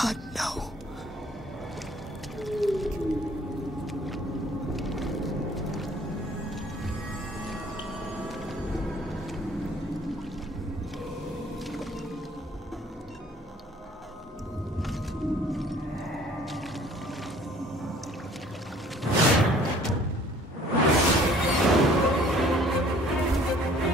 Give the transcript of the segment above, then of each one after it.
God, no.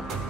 Up.